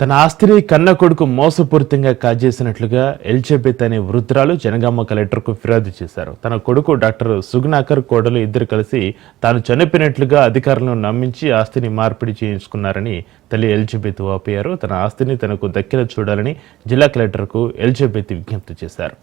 తన ఆస్తిని కన్న కొడుకు మోసపూరితంగా కాజేసినట్లుగా ఎల్జబెత్ అనే వృద్ధురాలు జనగామ కలెక్టర్కు ఫిర్యాదు చేశారు. తన కొడుకు డాక్టర్ సుగ్నాకర్ కోడలు ఇద్దరు కలిసి తాను చనిపోయినట్లుగా అధికారులను నమ్మించి ఆస్తిని మార్పిడి చేయించుకున్నారని తల్లి ఎల్జబెత్ వాపోయారు. తన ఆస్తిని తనకు దక్కేలా చూడాలని జిల్లా కలెక్టర్కు ఎల్జబెత్ విజ్ఞప్తి చేశారు.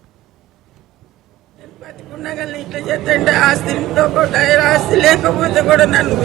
బతికున్నగల్ని ఇట్లా చేస్తుంటే ఆస్తితో కూడా ఆస్తి లేకపోతే కూడా నన్ను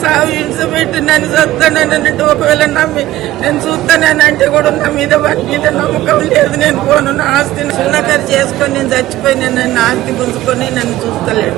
సాగు ఇన్సపెట్టి నన్ను చదువుతానన్నట్టు ఒకవేళ నమ్మి నేను చూస్తానంటే కూడా నా మీద వాటి మీద నమ్మకం లేదు. నేను పోను నా ఆస్తిని సున్నకరి చేసుకొని నేను చచ్చిపోయిన నన్ను ఆస్తి గుంజుకొని నన్ను చూస్తలేడు.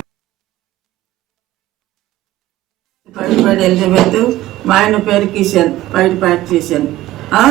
పైడిపాటి ఎలిజబెత్ మా ఆయన పేరు కిషన్ పైడిపాటి కిషన్ ఆ,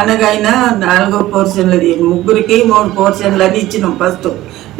అనగైనా నాలుగో పోర్షన్లది ముగ్గురికి మూడు పోర్షన్లు అని ఇచ్చినాం ఫస్ట్.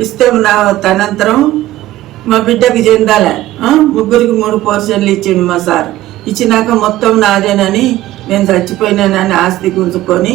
ఇస్తే నా తనంతరం మా బిడ్డకి చెందాలి. ముగ్గురికి మూడు పోర్షన్లు ఇచ్చిండు మా సార్. ఇచ్చినాక మొత్తం నాదేనని నేను చచ్చిపోయినానని ఆస్తి గుంజుకొని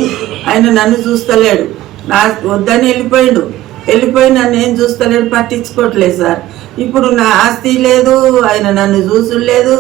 ఆయన నన్ను చూస్తలేడు. నా వద్దని వెళ్ళిపోయాడు. వెళ్ళిపోయి నన్ను ఏం చూస్తలేడు? పట్టించుకోవట్లేదు సార్. ఇప్పుడు నా ఆస్తి లేదు ఆయన నన్ను చూసుడు లేదు.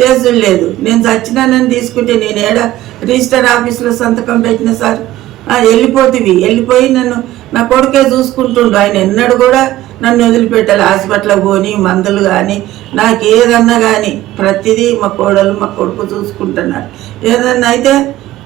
చేసుడు లేదు. నేను చచ్చినానని తీసుకుంటే నేను ఏడ రిజిస్టర్ ఆఫీస్లో సంతకం పెట్టిన సార్? వెళ్ళిపోతుంది వెళ్ళిపోతివి. వెళ్ళిపోయి నన్ను నా కొడుకే చూసుకుంటుండు. ఆయన ఎన్నడూ కూడా నన్ను వదిలిపెట్టాలి. హాస్పిటల్కి పోని మందులు కానీ నాకు ఏదన్నా కానీ ప్రతిదీ మా కోడలు మా కొడుకు చూసుకుంటున్నారు. ఏదన్నా అయితే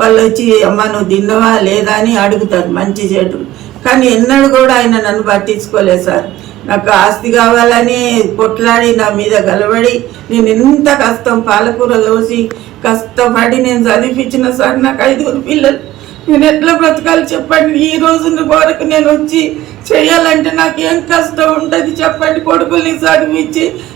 వాళ్ళు వచ్చి అమ్మ నువ్వు తిన్నవా లేదా? అని అడుగుతారు మంచి చెడు. కానీ ఎన్నడూ కూడా ఆయన నన్ను పట్టించుకోలేదు సార్. నాకు ఆస్తి కావాలని కొట్లాడి నా మీద గలబడి నేను ఎంత కష్టం పాలకూర కోసి కష్టపడి నేను చదివించిన సార్ నాకు ఐదుగురు పిల్లలు. నేను ఎట్లా బ్రతకాలి చెప్పండి. ఈ రోజు వరకు నేను వచ్చి చేయాలంటే నాకు ఏం కష్టం ఉంటుంది చెప్పండి. కొడుకుల్ని చదివించి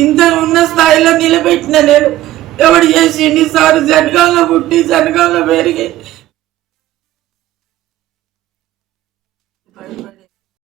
ఇంత ఉన్న స్థాయిలో నిలబెట్టిన నేను. ఎవడు చేసిండి? సార్ జనగాంలో పుట్టి జనగాంలో పెరిగి